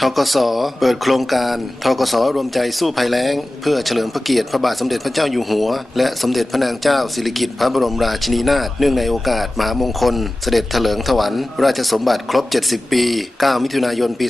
ทกสเปิดโครงการทกสรวมใจสู้ภัยแล้ง เพื่อเฉลิมพระเกียรติพระบาทสมเด็จพระเจ้าอยู่หัว และสมเด็จพระนางเจ้าสิริกิติ์พระบรมราชินีนาถเนื่องในโอกาสมหามงคล เสด็จเถลิงถวัลย์ราชสมบัติครบ 70 ปี 9 มิถุนายน ปี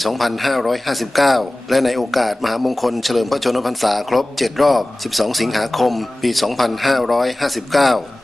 2559 และในโอกาสมหามงคลเฉลิมพระชนมพรรษาครบ 7 รอบ 12 สิงหาคม ปี 2559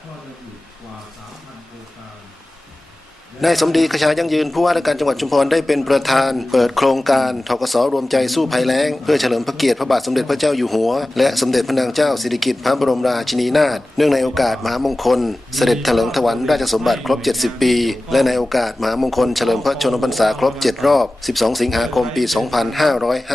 นายสมดีขชายั่งยืนผู้ว่าราชการจังหวัดชุมพรได้เป็นประธาน เปิดโครงการทกสรวมใจสู้ภัยแล้ง เพื่อเฉลิมพระเกียรติพระบาทสมเด็จพระเจ้าอยู่หัว และสมเด็จพระนางเจ้าสิริกิติ์พระบรมราชินีนาถเนื่องในโอกาสมหามงคล เสด็จถลิงถวัลยราชสมบัติครบ 70 ปี และในโอกาสมหามงคลเฉลิมพระชนมพรรษาครบ 7 รอบ 12 สิงหาคมปี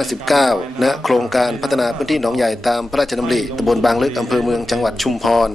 2559 ณโครงการพัฒนาพื้นที่หนองใหญ่ตามพระราชดำริตำบลบางลึกอำเภอเมืองจังหวัดชุมพร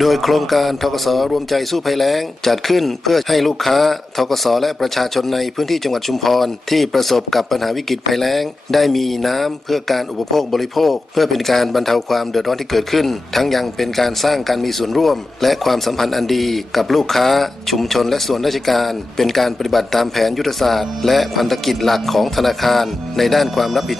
โดยโครงการทกสรวมใจสู้ภัยแล้ง จัดขึ้นเพื่อให้ลูกค้าทกสและประชาชนในพื้นที่จังหวัดชุมพร ที่ประสบกับปัญหาวิกฤตภัยแล้ง ได้มีน้ำเพื่อการอุปโภคบริโภค เพื่อเป็นการบรรเทาความเดือดร้อนที่เกิดขึ้น ทั้งยังเป็นการสร้างการมีส่วนร่วม และความสัมพันธ์อันดีกับลูกค้า ชุมชนและส่วนราชการ เป็นการปฏิบัติตามแผนยุทธศาสตร์ และพันธกิจหลักของธนาคาร ในด้านความรับผิด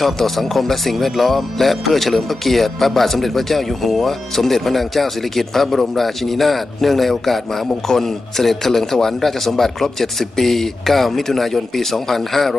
ชอบต่อสังคมและสิ่งแวดล้อม และเพื่อเฉลิมพระเกียรติพระบาทสมเด็จพระเจ้าอยู่หัว สมเด็จพระนางเจ้าสิริกิติ์พระบรมราชินีนาถเนื่องในโอกาสมหามงคล เสด็จเถลิงถวัลยราชสมบัติครบ 70 ปี 9 มิถุนายน ปี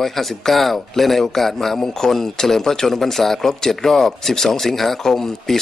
2559 และในโอกาสมหามงคล เฉลิมพระชนมพรรษาครบ 7 รอบ 12 สิงหาคม ปี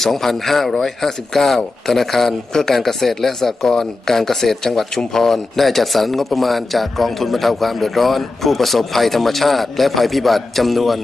2559 ธนาคารเพื่อการเกษตรและสหกรณ์การเกษตรจังหวัดชุมพร ได้จัดสรรงบประมาณจากกองทุนบรรเทาความเดือดร้อน ผู้ประสบภัยธรรมชาติ และภัยพิบัติจำนวน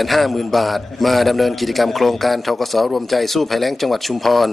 650,000 บาท มาดำเนินกิจกรรมโครงการทกสรวมใจสู้ภัยแล้งจังหวัดชุมพร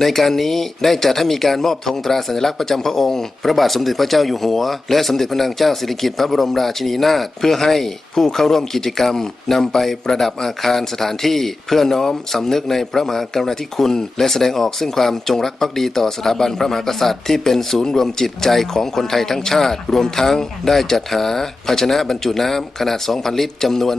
ในการนี้ได้จัดให้มีการมอบธงตราสัญลักษณ์ประจำพระองค์ พระบาทสมเด็จพระเจ้าอยู่หัว และสมเด็จพระนางเจ้าสิริกิติ์พระบรมราชินีนาถเพื่อให้ผู้เข้าร่วมกิจกรรมนำไปประดับอาคารสถานที่ เพื่อน้อมสำนึกในพระมหากรุณาธิคุณ และแสดงออกซึ่งความจงรักภักดีต่อสถาบันพระมหากษัตริย์ที่เป็นศูนย์รวมจิตใจของคนไทยทั้งชาติ รวมทั้งได้จัดหาภาชนะบรรจุน้ำขนาด 2,000 ลิตรจำนวน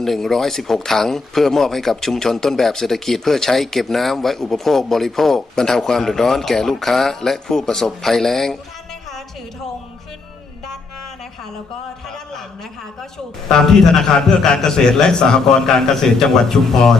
116 ถัง เพื่อมอบให้กับชุมชนต้นแบบเศรษฐกิจ เพื่อใช้เก็บน้ำไว้อุปโภคบริโภคบรรเทาความเดือดร้อนแก่ลูกค้าและผู้ประสบภัยแล้งท่านนะคะถือธงขึ้นด้านหน้านะคะ แล้วก็ถ้าด้านหลังนะคะก็ชูตามที่ธนาคารเพื่อการเกษตรและสหกรณ์การเกษตรจังหวัดชุมพร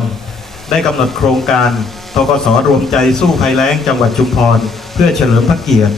ได้กำหนดโครงการทกสรวมใจสู้ภัยแล้งจังหวัดชุมพร เพื่อเฉลิมพระเกียรติ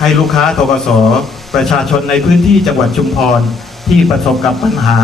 ให้ลูกค้าทกสประชาชนในพื้นที่จังหวัดชุมพรที่ประสบกับปัญหา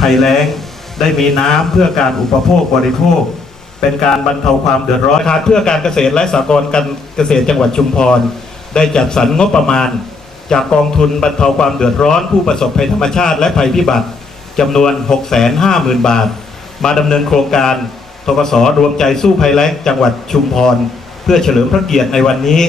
ภัยแล้ง ได้มีน้ำเพื่อการอุปโภคบริโภค เป็นการบรรเทาความเดือดร้อนธนาคารเพื่อการเกษตรและสหกรณ์การเกษตรจังหวัดชุมพร ได้จัดสรรงบประมาณ จากกองทุนบรรเทาความเดือดร้อนผู้ประสบภัยธรรมชาติและภัยพิบัติจำนวน 650,000 บาท มาดำเนินโครงการทกสรวมใจสู้ภัยแล้งจังหวัดชุมพร เพื่อเฉลิมพระเกียรติในวันนี้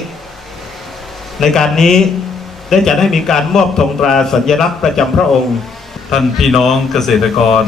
ในการนี้ได้จัดให้มีการมอบธงตราสัญลักษณ์ประจำพระองค์ ท่านพี่น้องเกษตรกร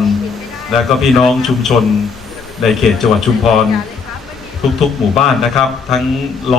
และก็พี่น้องชุมชน ในเขตจังหวัดชุมพรทุกๆ หมู่บ้านนะครับ ทั้ง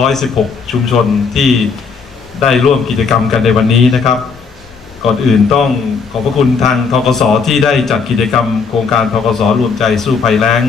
116 ชุมชนที่ได้ร่วมกิจกรรมกันในวันนี้นะครับ ก่อนอื่นต้องขอบพระคุณทางทกสที่ได้จัดกิจกรรม โครงการทกสรวมใจสู้ภัยแล้ง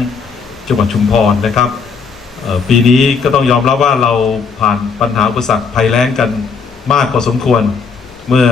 จังหวัดชุมพรนะครับปีนี้ก็ต้องยอมรับว่าเราผ่านปัญหาอุปสรรคภัยแล้งกันมากพอสมควร เมื่อ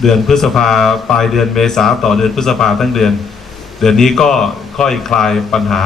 เดือนพฤษภาปลายเดือนเมษาต่อเดือนพฤษภาทั้งเดือน เดือนนี้ก็ ค่อยคลายปัญหา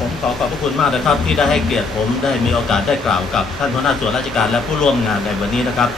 ผมขอขอบพระคุณมากนะครับ ที่ได้ให้เกียรติผมได้มีโอกาสได้กล่าวกับท่านหัวหน้าส่วนราชการและผู้ร่วมงานในวันนี้นะครับ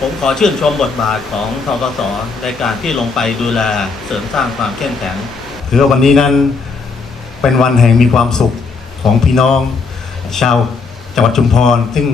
ผมขอชื่นชมบทบาทของทกสในการที่ลงไปดูแลเสริมสร้างความเข้มแข็งถือว่าวันนี้นั้นเป็นวันแห่งมีความสุขของพี่น้อง ชาวจังหวัดชุมพร ซึ่ง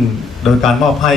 โดยการมอบให้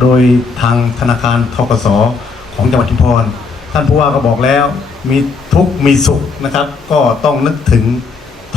โดยทางธนาคารทกสของจังหวัดชุมพร ท่านผู้ว่าก็บอกแล้ว มีทุกมีสุขนะครับ ก็ต้องนึกถึง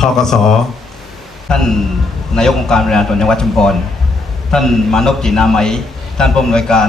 ทกสท่านนายกองค์การบริหารส่วนจังหวัดชุมพรท่านมานพจินาไหมท่านผู้อำนวยการ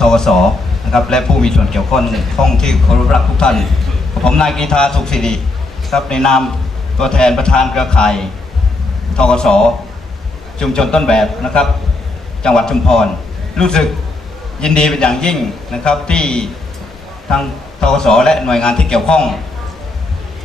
ทวสนะครับ และผู้มีส่วนเกี่ยวข้องข้องที่เคารพรักทุกท่านผมนายกีทาสุขสิริครับในนามตัวแทนประธานเครือข่ายทกสชุมชนต้นแบบนะครับ จังหวัดชุมพรรู้สึก ยินดีเป็นอย่างยิ่งนะครับที่ทางทกสและหน่วยงานที่เกี่ยวข้อง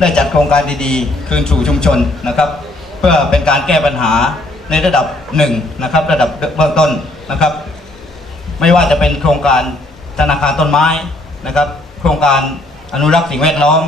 ได้จัดโครงการดีๆ คืนสู่ชุมชนนะครับ เพื่อเป็นการแก้ปัญหาในระดับหนึ่งนะครับ ระดับเบื้องต้นนะครับ ไม่ว่าจะเป็นโครงการธนาคารต้นไม้นะครับ โครงการอนุรักษ์สิ่งแวดล้อม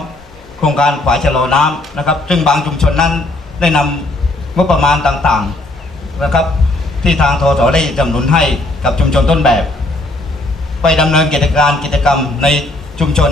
โครงการฝายชะลอน้ำนะครับ ซึ่งบางชุมชนนั้นได้นำงบประมาณต่างๆนะครับ ที่ทางทสได้จำหนุนให้กับชุมชนต้นแบบ ไปดำเนินกิจการกิจกรรมในชุมชน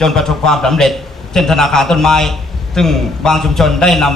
จนประสบความสำเร็จ เช่นธนาคารต้นไม้ ซึ่งบางชุมชนได้น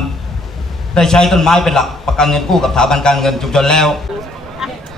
ำได้ใช้ต้นไม้เป็นหลักประกันเงินกู้กับสถาบันการเงินชุมชนแล้ว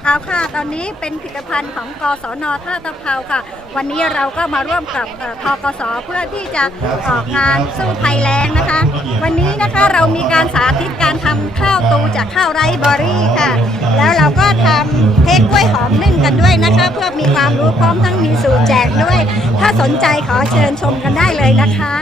เอาค่ะ ตอนนี้เป็นผลิตภัณฑ์ของกศนท่าตะเภาค่ะ วันนี้เราก็มาร่วมกับทกสเพื่อที่จะออกงานสู้ภัยแล้งนะคะ วันนี้นะคะเรามีการสาธิตการทำข้าวตูจากข้าวไรซ์เบอรี่ค่ะ แล้วเราก็ทำเค้กกล้วยหอมนึ่งกันด้วยนะคะ เพื่อมีความรู้พร้อมทั้งมีสูตรแจกด้วย ถ้าสนใจขอเชิญชมกันได้เลยนะคะ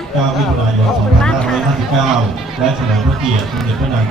ขอบคุณมากค่ะและเฉลิมพระเกียรติสมเด็จพระนาง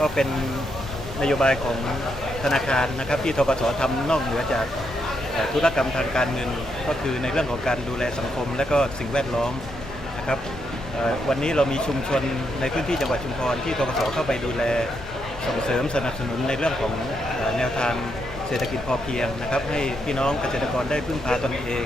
ก็เป็น นโยบายของธนาคารนะครับที่ทกสทำนอกเหนือจากธุรกรรมทางการเงิน ก็คือในเรื่องของการดูแลสังคม และก็สิ่งแวดล้อมนะครับวันนี้เรามีชุมชนในพื้นที่จังหวัดชุมพรที่ทกสเข้าไปดูแลส่งเสริมสนับสนุนในเรื่องของแนวทางเศรษฐกิจพอเพียงนะครับ ให้พี่น้องเกษตรกรได้พึ่งพาตนเอง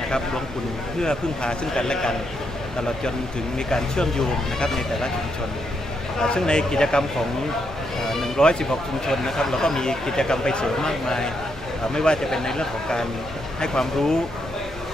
นะครับลงทุนเพื่อพึ่งพาซึ่งกันและกัน ตลอดจนถึงมีการเชื่อมโยงนะครับในแต่ละชุมชน ซึ่งในกิจกรรมของ 116 ชุมชนนะครับเราก็มีกิจกรรมไปเสริมมากมาย ไม่ว่าจะเป็นในเรื่องของการให้ความรู้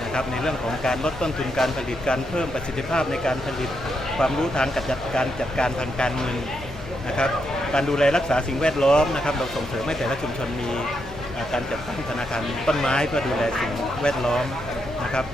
นะครับในเรื่องของการลดต้นทุนการผลิตการเพิ่มประสิทธิภาพในการผลิตความรู้ทางการจัดการจัดการทางการเงินนะครับการดูแลรักษาสิ่งแวดล้อมนะครับเราส่งเสริมให้แต่ละชุมชนมีการจัดตั้งธนาคารต้นไม้เพื่อดูแลสิ่งแวดล้อมนะครับ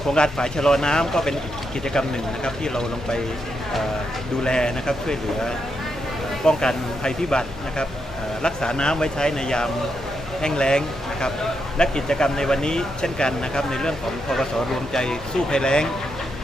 โครงการฝ่ายชะลอน้ำก็เป็นกิจกรรมหนึ่งนะครับ ที่เราลงไปดูแลนะครับช่วยเหลือป้องกันภัยพิบัตินะครับรักษาน้ำไว้ใช้ในยามแห้งแล้งนะครับ และกิจกรรมในวันนี้เช่นกันนะครับ ในเรื่องของทกสรวมใจสู้ภัยแล้ง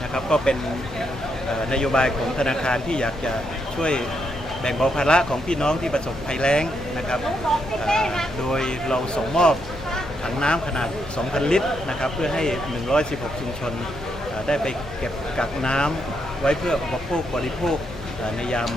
นะครับ ก็เป็นนโยบายของธนาคารที่อยากจะช่วยแบ่งเบาภาระของพี่น้องที่ประสบภัยแล้งนะครับ โดยเราส่งมอบ ถังน้ำขนาด 2,000 ลิตรนะครับเพื่อให้ 116 ชุมชนได้ไปเก็บกักน้ำไว้เพื่ออุปโภคบริโภคในยาม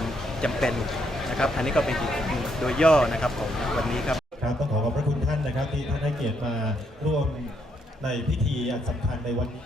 จำเป็นนะครับอันนี้ก็เป็นโดยย่อนะครับของวันนี้ครับครับต้องขอขอบพระคุณท่านนะครับ ที่ท่านให้เกียรติมาร่วมในพิธีอันสำคัญในวันนี้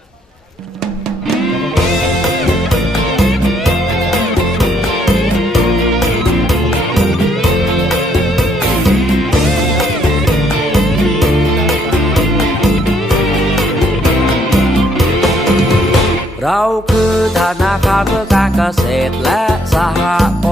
เราคือธนาคารเพื่อการเกษตรและสหก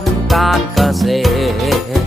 รณ์การเกษตร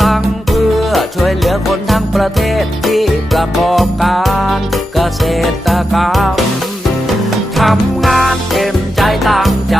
ตั้งเพื่อช่วยเหลือคนทั้งประเทศที่ประกอบการเกษตรกรรมทำงานเต็มใจตั้งใจ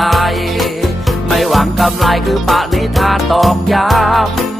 ไม่หวังกำไรคือปณิธานตอกย้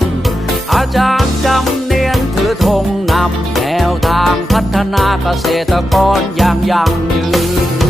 ำอาจารย์จำเนียนถือธงนำแนวทางพัฒนาเกษตรกรอย่างยั่งยืน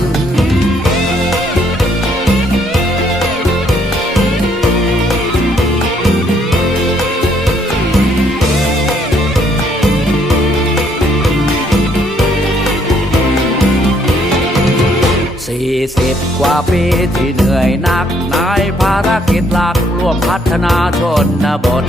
สี่สิบกว่าปีที่เหนื่อยหนักในภารกิจหลักร่วมพัฒนาชนบท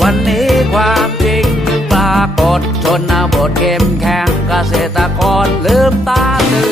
วันนี้ความจริงจึงปรากฏชนบทเข้มแข็งเกษตรกรลืมตาตื่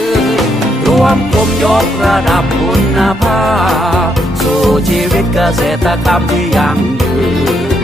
นรวมกลุ่มยกระดับคุณภาพ สู่ชีวิตเกษตรกรรมที่ยั่งยืน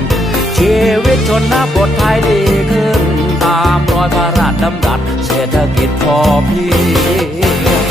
ชีวิตชนบทไทยดีขึ้น ตามรอยพระราชดำรัสเศรษฐกิจพอเพีย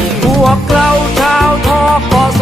ง วกเราชาวทกส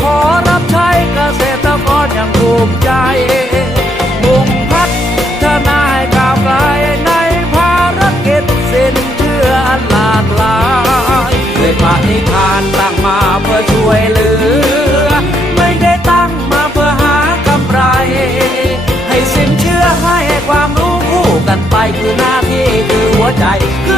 ขอรับใช้เกษตรกรอย่างภูมิใจ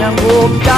ยังภูมิใจ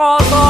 กส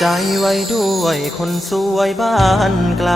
ใจไว้ด้วยคนสวยบ้านไกล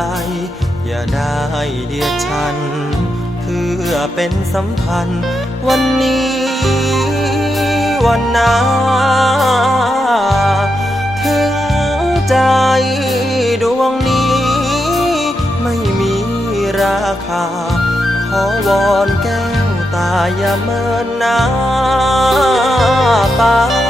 อย่าได้เดียดฉัน เพื่อเป็นสัมพันธ์ วันนี้วันน้าถึงใจดวงนี้ ไม่มีราคา ขอวอนแก้วตาอย่าเมินน้า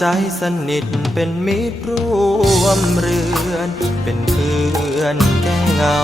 ใจสนิทเป็นมิตรร่วมเรือน เป็นเพื่อนแก้เงา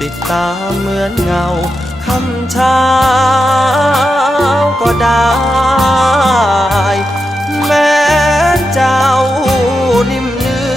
ติดตามเหมือนเงาคำเช้าก็ได้ แม้เจ้านิ่มเนื้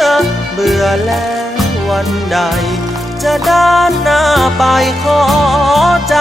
อ เบื่อแล้ววันใด จะด้านหน้าไปขอใจ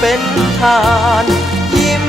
เป็นทาน ยิ้ม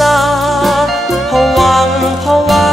ลา ผวังผวา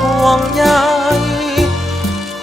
ห่วงใย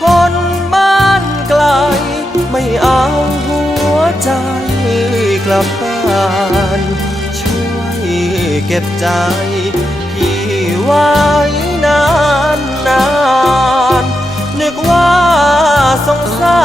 คนบ้านไกล ไม่เอาหัวใจกลับบ้านช่วยเก็บใจพี่ไว้นานนานนึกว่าสงสา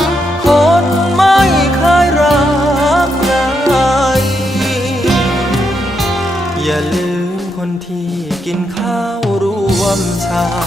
รคน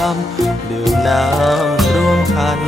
ามดื่มน้ำร่วมคัน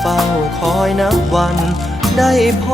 เฝ้าคอยนับวัน ได้พ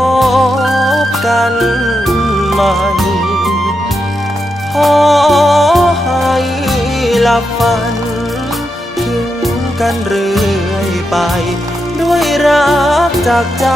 บกันใหม่ขอให้หลับฝัน ถึงกันเรื่อยไป ด้วยรักจากใจ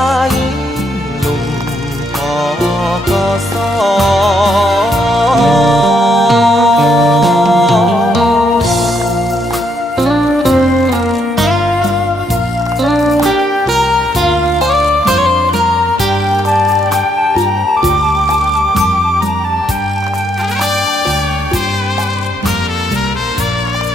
หนุ่มพอกสยิ้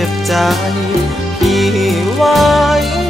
ก็บใจ พี่ไว้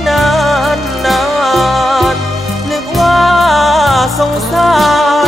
นานนานนึกว่าสงสา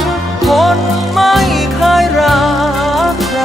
ร คนไม่เคยรักใคร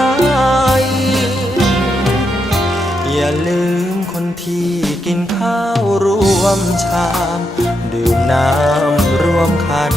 อย่าลืมคนที่กินข้าวร่วมชามดื่มน้ำร่วมคัน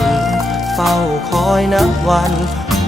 เฝ้าคอยนับวัน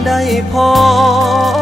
ได้พ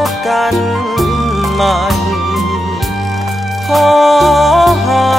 บกันใหม่ ขอให้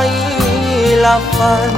หลับฝัน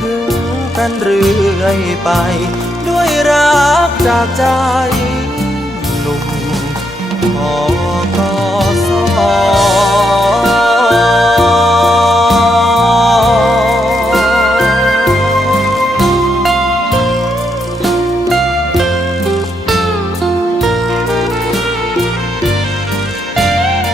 ถึงกันเรื่อยไป ด้วยรักจากใจหนุ่มขอ